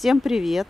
Всем привет!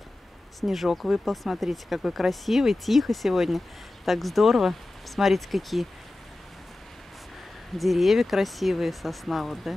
Снежок выпал, смотрите, какой красивый, тихо сегодня, так здорово. Смотрите, какие деревья красивые, сосна вот, да?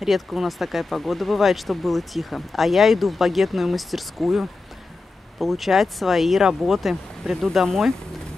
Редко у нас такая погода бывает, чтобы было тихо. А я иду в багетную мастерскую получать свои работы. Приду домой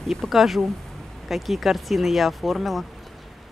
и покажу, какие картины я оформила.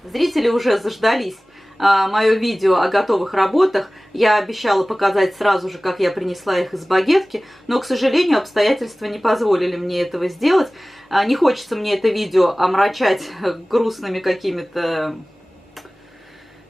Зрители уже заждались мое видео о готовых работах. Я обещала показать сразу же, как я принесла их из багетки, но, к сожалению, обстоятельства не позволили мне этого сделать. А, не хочется мне это видео омрачать грустными какими-то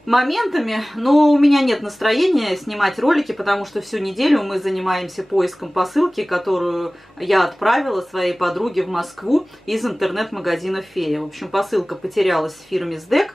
моментами, но у меня нет настроения снимать ролики, потому что всю неделю мы занимаемся поиском посылки, которую я отправила своей подруге в Москву из интернет-магазина «Фея». В общем, посылка потерялась в фирме «СДЭК»,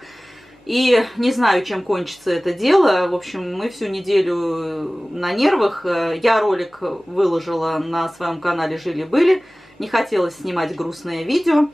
и не знаю, чем кончится это дело. В общем, мы всю неделю на нервах. Я ролик выложила на своем канале «Жили-были». Не хотелось снимать грустное видео.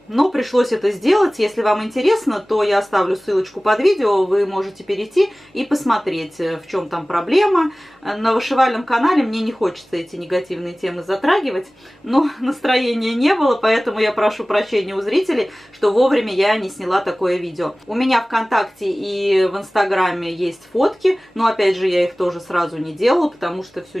Но пришлось это сделать. Если вам интересно, то я оставлю ссылочку под видео, вы можете перейти и посмотреть, э, в чем там проблема. На вышивальном канале мне не хочется эти негативные темы затрагивать, но настроения не было, поэтому я прошу прощения у зрителей, что вовремя я не сняла такое видео. У меня ВКонтакте и в Инстаграме есть фотки, но опять же я их тоже сразу не делала, потому что всю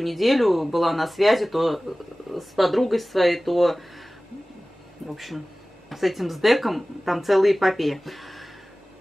неделю была на связи то с подругой своей, то... В общем, с этим с деком, там целая эпопея.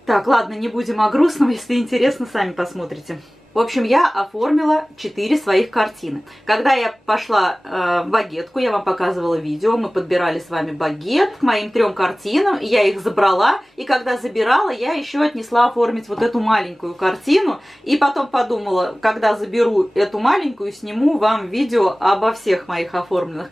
Так, ладно, не будем о грустном, если интересно, сами посмотрите. В общем, я оформила 4 своих картины. Когда я пошла э, в багетку, я вам показывала видео, мы подбирали с вами багет к моим трем картинам, я их забрала, и когда забирала, я еще отнесла оформить вот эту маленькую картину, и потом подумала, когда заберу эту маленькую, сниму вам видео обо всех моих оформленных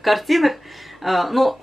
картинах. Э, ну,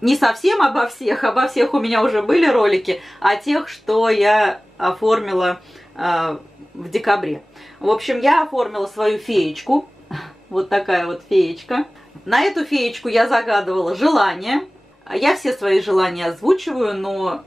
не совсем обо всех, обо всех у меня уже были ролики, а тех, что я оформила э, в декабре. В общем, я оформила свою феечку, вот такая вот феечка. На эту феечку я загадывала желание. Я все свои желания озвучиваю, но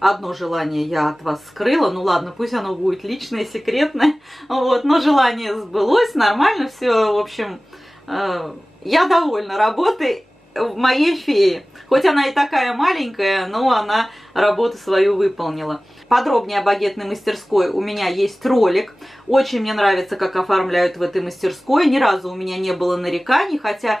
одно желание я от вас скрыла. Ну ладно, пусть оно будет личное, секретное. Вот, но желание сбылось, нормально все. В общем, э, я довольна работой моей фее. Хоть она и такая маленькая, но она работу свою выполнила. Подробнее о багетной мастерской у меня есть ролик. Очень мне нравится, как оформляют в этой мастерской. Ни разу у меня не было нареканий, хотя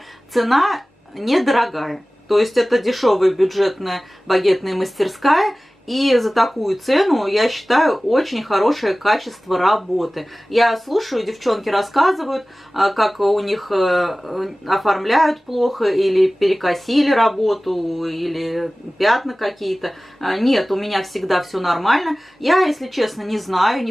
цена недорогая. То есть это дешевая бюджетная багетная мастерская – и за такую цену, я считаю, очень хорошее качество работы. Я слушаю, девчонки рассказывают, а, как у них э, оформляют плохо, или перекосили работу, или пятна какие-то. А, нет, у меня всегда все нормально. Я, если честно, не знаю, не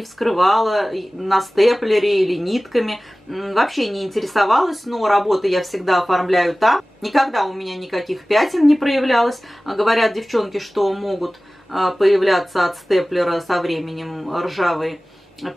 вскрывала на степлере или нитками. Вообще не интересовалась, но работы я всегда оформляю там. Никогда у меня никаких пятен не проявлялось. Говорят девчонки, что могут а, появляться от степлера со временем ржавые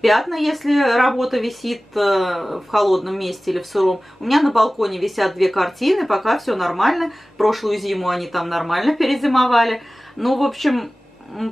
пятна, если работа висит э, в холодном месте или в сыром. У меня на балконе висят две картины, пока все нормально. Прошлую зиму они там нормально перезимовали. Ну, в общем,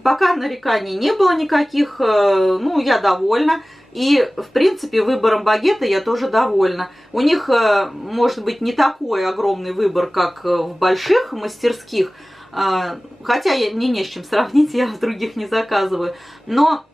пока нареканий не было никаких, э, ну, я довольна. И, в принципе, выбором багета я тоже довольна. У них, э, может быть, не такой огромный выбор, как в больших мастерских, а, хотя я, мне не с чем сравнить, я с других не заказываю. Но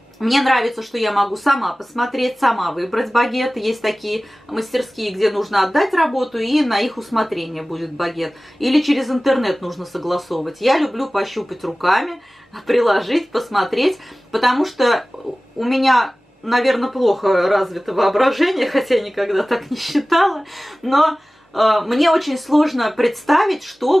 мне нравится, что я могу сама посмотреть, сама выбрать багет. Есть такие мастерские, где нужно отдать работу, и на их усмотрение будет багет. Или через интернет нужно согласовывать. Я люблю пощупать руками, приложить, посмотреть, потому что у меня, наверное, плохо развито воображение, хотя я никогда так не считала, но мне очень сложно представить, что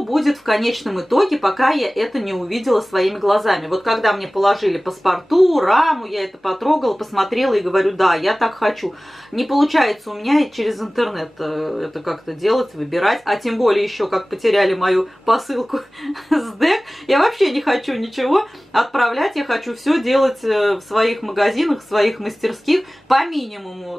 будет в конечном итоге, пока я это не увидела своими глазами. Вот когда мне положили паспорту, раму, я это потрогала, посмотрела и говорю, да, я так хочу. Не получается у меня через интернет э, это как-то делать, выбирать, а тем более еще как потеряли мою посылку с ДЭК. Я вообще не хочу ничего отправлять, я хочу все делать э, в своих магазинах, в своих мастерских по минимуму.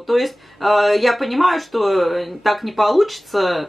То есть я понимаю, что так не получится, э,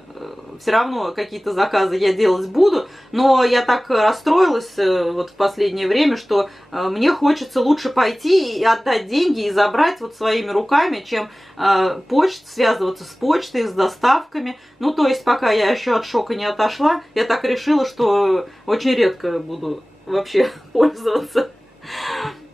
все равно какие-то заказы я делать буду, но я так расстроилась э, вот в последнее время, что э, мне хочется лучше пойти и отдать деньги и забрать вот своими руками, чем почт, связываться с почтой, с доставками. Ну, то есть, пока я еще от шока не отошла, я так решила, что очень редко буду вообще пользоваться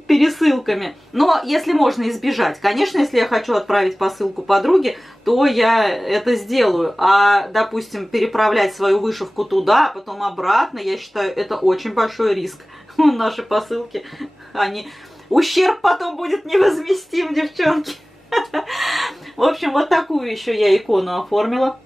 пересылками. Но если можно избежать, конечно, если я хочу отправить посылку подруге, то я это сделаю. А, допустим, переправлять свою вышивку туда, а потом обратно, я считаю, это очень большой риск. Наши посылки, они... Ущерб потом будет невозместим, девчонки. В общем, вот такую еще я икону оформила.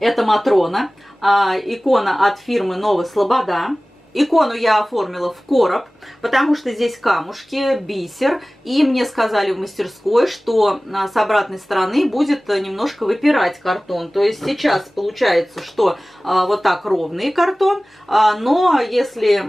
Это Матрона. А, икона от фирмы Новая Слобода. Икону я оформила в короб, потому что здесь камушки, бисер. И мне сказали в мастерской, что а, с обратной стороны будет немножко выпирать картон. То есть сейчас получается, что а, вот так ровный картон. А, но если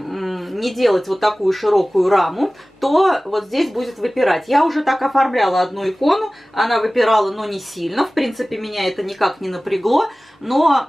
не делать вот такую широкую раму, то вот здесь будет выпирать. Я уже так оформляла одну икону, она выпирала, но не сильно. В принципе, меня это никак не напрягло. Но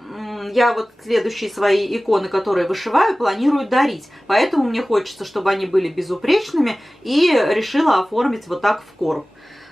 я вот следующие свои иконы, которые вышиваю, планирую дарить. Поэтому мне хочется, чтобы они были безупречными. И решила оформить вот так в короб.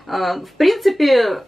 Э, в принципе,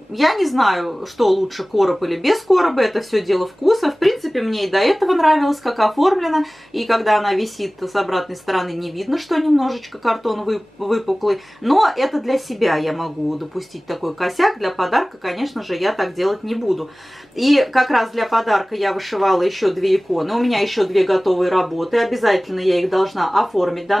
я не знаю, что лучше, короб или без короба, это все дело вкуса. В принципе, мне и до этого нравилось, как оформлено, и когда она висит с обратной стороны, не видно, что немножечко картон выпуклый, но это для себя я могу допустить такой косяк, для подарка, конечно же, я так делать не буду. И как раз для подарка я вышивала еще две иконы, у меня еще две готовые работы, обязательно я их должна оформить до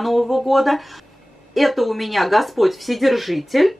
Нового года. Это у меня Господь Вседержитель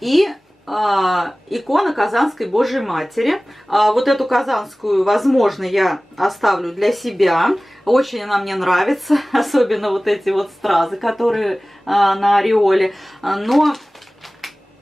и а, икона Казанской Божьей Матери. А, вот эту казанскую, возможно, я оставлю для себя. Очень она мне нравится, особенно вот эти вот стразы, которые а, на ореоле. Но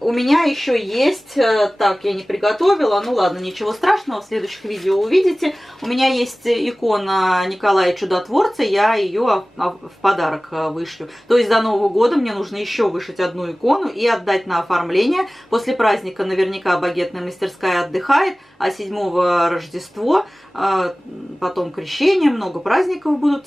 у меня еще есть, э, так, я не приготовила, ну ладно, ничего страшного, в следующих видео увидите. У меня есть икона Николая Чудотворца, я ее в подарок э, вышлю. То есть до Нового года мне нужно еще вышить одну икону и отдать на оформление. После праздника наверняка багетная мастерская отдыхает, а 7 Рождество, э, потом крещение, много праздников будут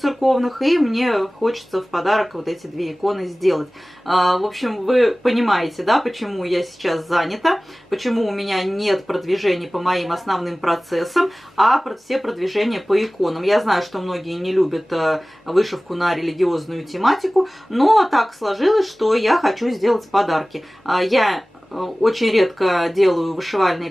церковных, и мне хочется в подарок вот эти две иконы сделать. В общем, вы понимаете, да, почему почему я сейчас занята, почему у меня нет продвижений по моим основным процессам, а все продвижения по иконам. Я знаю, что многие не любят э, вышивку на религиозную тематику, но так сложилось, что я хочу сделать подарки. А, я э, очень редко делаю вышивальные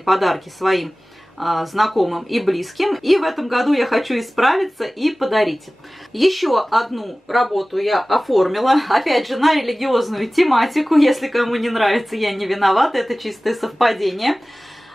подарки своим знакомым и близким. И в этом году я хочу исправиться и подарить. Еще одну работу я оформила, опять же, на религиозную тематику. Если кому не нравится, я не виновата, это чистое совпадение.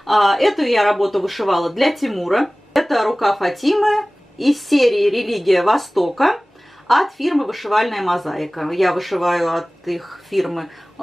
А, эту я работу вышивала для Тимура. Это рука Фатимы из серии «Религия Востока» от фирмы «Вышивальная мозаика». Я вышиваю от их фирмы э,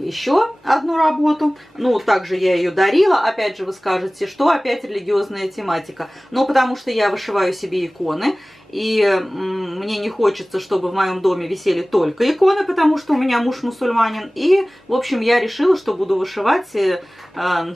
еще одну работу. Ну, также я ее дарила. Опять же, вы скажете, что опять религиозная тематика. Ну, потому что я вышиваю себе иконы. И мне не хочется, чтобы в моем доме висели только иконы, потому что у меня муж мусульманин. И, в общем, я решила, что буду вышивать э, э,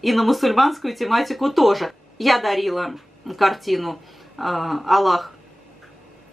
и на мусульманскую тематику тоже. Я дарила картину э, «Аллах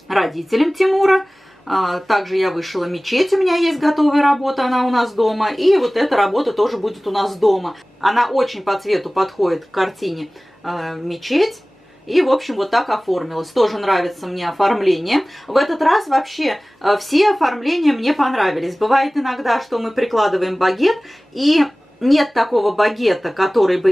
родителям Тимура. А, также я вышила мечеть, у меня есть готовая работа, она у нас дома. И вот эта работа тоже будет у нас дома. Она очень по цвету подходит к картине а, мечеть. И, в общем, вот так оформилась. Тоже нравится мне оформление. В этот раз вообще а, все оформления мне понравились. Бывает иногда, что мы прикладываем багет, и нет такого багета, который бы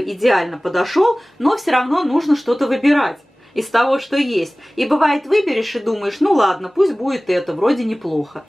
идеально подошел, но все равно нужно что-то выбирать из того, что есть. И бывает, выберешь и думаешь, ну ладно, пусть будет это, вроде неплохо.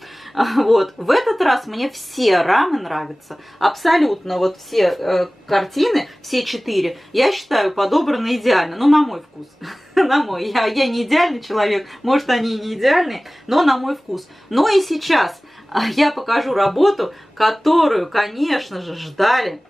Вот. В этот раз мне все рамы нравятся. Абсолютно вот все э, картины, все четыре, я считаю, подобраны идеально. Ну, на мой вкус. на мой. Я, я не идеальный человек, может, они и не идеальные, но на мой вкус. Но и сейчас а, я покажу работу, которую, конечно же, ждали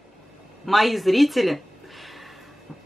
мои зрители –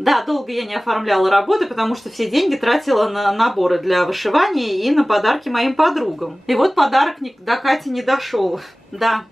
да, долго я не оформляла работы, потому что все деньги тратила на наборы для вышивания и на подарки моим подругам. И вот подарок до Кати не дошел. Да,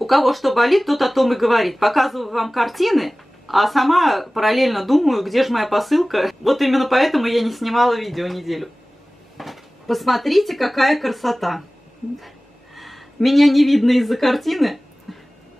У кого что болит, тот о том и говорит. Показываю вам картины, а сама параллельно думаю, где же моя посылка. Вот именно поэтому я не снимала видео неделю. Посмотрите, какая красота. Меня не видно из-за картины.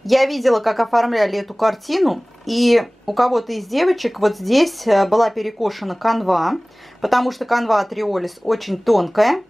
Я видела, как оформляли эту картину, и у кого-то из девочек вот здесь э, была перекошена канва, потому что канва Триолис очень тонкая.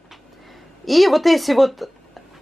И вот эти вот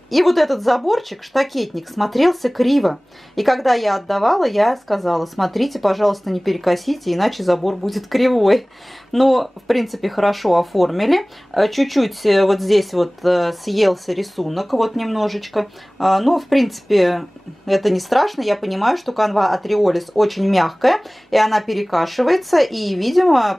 и вот этот заборчик, штакетник, смотрелся криво. И когда я отдавала, я сказала, смотрите, пожалуйста, не перекосите, иначе забор будет кривой. Но, в принципе, хорошо оформили. Э, чуть-чуть э, вот здесь вот э, съелся рисунок, вот немножечко. Но, в принципе, это не страшно. Я понимаю, что канва от Риолис очень мягкая, и она перекашивается. И, видимо,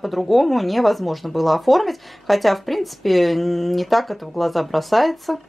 по-другому невозможно было оформить. Хотя, в принципе, не так это в глаза бросается.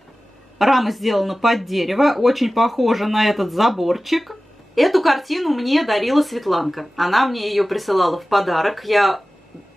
Рама сделана под дерево, очень похожа на этот заборчик. Эту картину мне дарила Светланка. Она мне ее присылала в подарок. Я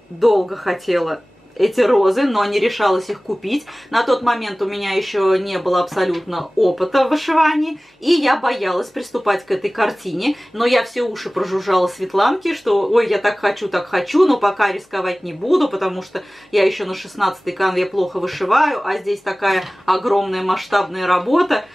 долго хотела эти розы, но не решалась их купить. На тот момент у меня еще не было абсолютно опыта в вышивании, и я боялась приступать к этой картине, но я все уши прожужжала Светланке, что ой, я так хочу, так хочу, но пока рисковать не буду, потому что я еще на 16-й канве плохо вышиваю, а здесь такая огромная масштабная работа.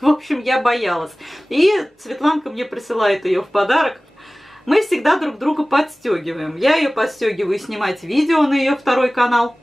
В общем, я боялась. И Светланка мне присылает ее в подарок мы всегда друг друга подстегиваем. Я ее подстегиваю снимать видео на ее второй канал.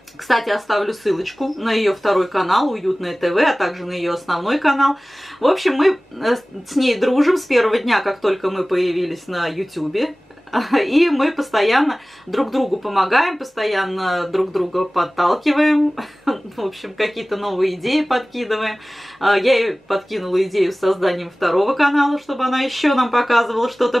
Кстати, оставлю ссылочку на ее второй канал, Уютное ТВ, а также на ее основной канал. В общем, мы э, с ней дружим с первого дня, как только мы появились на YouTube. И мы постоянно друг другу помогаем, постоянно друг друга подталкиваем, в общем, какие-то новые идеи подкидываем. А, я ей подкинула идею с созданием второго канала, чтобы она еще нам показывала что-то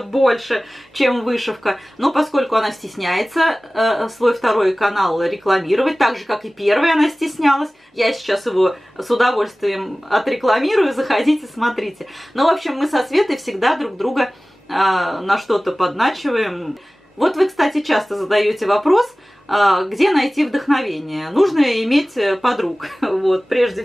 больше, чем вышивка. Но поскольку она стесняется э, свой второй канал рекламировать, так же, как и первый она стеснялась, я сейчас его с удовольствием отрекламирую, заходите, смотрите. Ну, в общем, мы со Светой всегда друг друга на что-то подначиваем. Вот вы, кстати, часто задаете вопрос, а, где найти вдохновение. Нужно иметь э, подруг, вот, прежде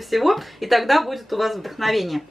всего, и тогда будет у вас вдохновение.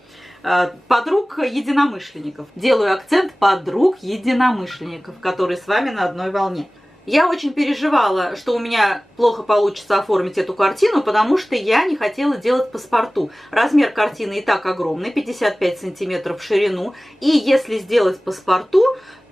А, подруг единомышленников. Делаю акцент подруг единомышленников, которые с вами на одной волне. Я очень переживала, что у меня плохо получится оформить эту картину, потому что я не хотела делать паспорту. Размер картины и так огромный, 55 сантиметров в ширину. И если сделать паспорту,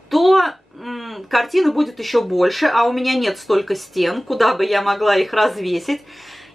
то картина будет еще больше, а у меня нет столько стен, куда бы я могла их развесить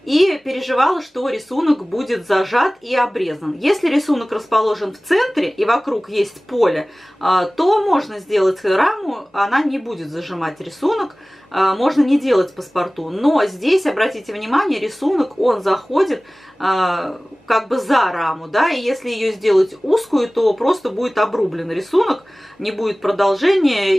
и переживала, что рисунок будет зажат и обрезан. Если рисунок расположен в центре и вокруг есть поле, а, то можно сделать раму, она не будет зажимать рисунок, а, можно не делать паспорту. Но здесь, обратите внимание, рисунок, он заходит а, как бы за раму, да, и если ее сделать узкую, то просто будет обрублен рисунок, не будет продолжения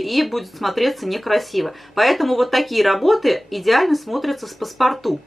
и будет смотреться некрасиво. Поэтому вот такие работы идеально смотрятся с паспорту.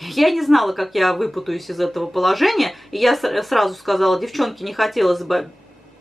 Я не знала, как я выпутаюсь из этого положения, и я сразу сказала, девчонки, не хотелось бы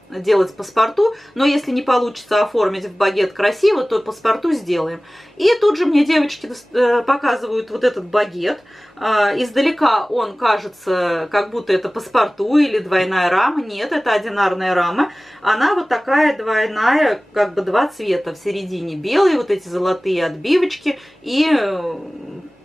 делать паспорту, но если не получится оформить в багет красиво, то паспорту сделаем. И тут же мне девочки э, показывают вот этот багет. А, издалека он кажется, как будто это паспорту или двойная рама. Нет, это одинарная рама. Она вот такая двойная, как бы два цвета. В середине белые, вот эти золотые отбивочки и э,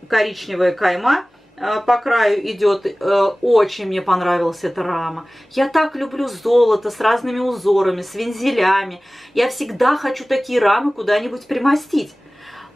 коричневая кайма э, по краю идет. Э, очень мне понравилась эта рама. Я так люблю золото с разными узорами, с вензелями. Я всегда хочу такие рамы куда-нибудь примостить.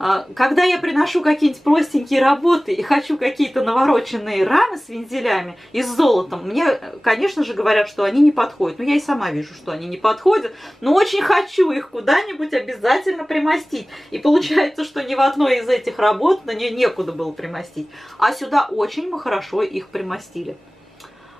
А, когда я приношу какие-нибудь простенькие работы и хочу какие-то навороченные рамы с вензелями и с золотом, мне, конечно же, говорят, что они не подходят. Но я и сама вижу, что они не подходят. Но очень хочу их куда-нибудь обязательно примостить. И получается, что ни в одной из этих работ на нее некуда было примостить. А сюда очень мы хорошо их примостили.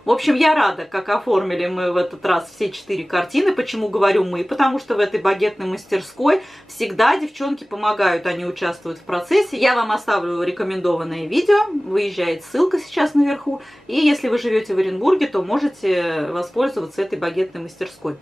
В общем, я рада, как оформили мы в этот раз все четыре картины. Почему говорю мы? Потому что в этой багетной мастерской всегда девчонки помогают, они участвуют в процессе. Я вам оставлю рекомендованное видео, выезжает ссылка сейчас наверху. И если вы живете в Оренбурге, то можете воспользоваться этой багетной мастерской.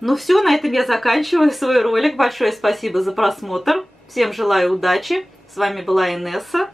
Ну все, на этом я заканчиваю свой ролик. Большое спасибо за просмотр. Всем желаю удачи. С вами была Инесса.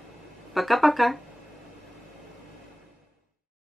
Пока-пока.